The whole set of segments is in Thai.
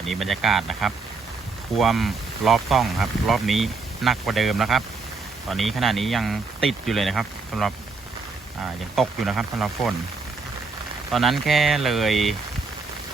ันี่บรรยากาศนะครับท่วมรอบซ่องครับ รอบนี้หนักกว่าเดิมนะครับ ตอนนี้ขณะนี้ยังติดอยู่เลยนะครับสำหรับอ่ายังตกอยู่นะครับสำหรับฝน ตอนนั้นแค่เลย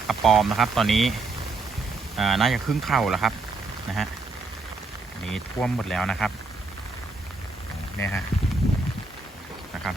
กระปอมนะครับ ตอนนี้อ่าน่าจะครึ่งเข่าแล้วครับนะฮะน,นี้ท่วมหมดแล้วนะครับเนี่ยฮะนะครับ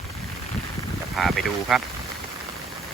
จะพาไปดูครับ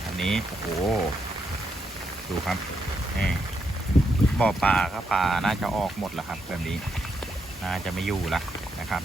อันนี้โอ้โหดูครับนี่ บ่อปลาก็ปลาน่าจะออกหมดแล้วครับแบบนี้น่าจะไม่อยู่ละนะครับ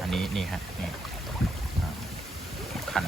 อันนี้นี่ฮะนี่คัน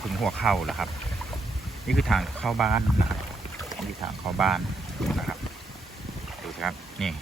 พึงหัวเข่าแล้วครับ นี่คือทางเข้าบ้านนะครับนี่คือทางเข้าบ้านนะครับดูครับนี่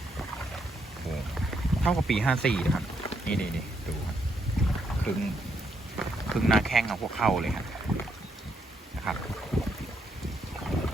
โอ้เท่ากับปีห้าสี่นะครับ นี่นี่นี่ดูครับครึ่งครึ่งหน้าแข้งของพวเข้าเลยครับนะครับ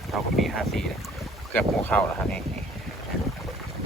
เท่ากับปีห้าสี่เลย เกือบหัวเข่าแล้วครับนี่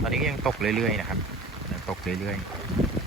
ตอนนี้ก็ยังตกเรื่อยๆนะครับตกเรื่อยๆ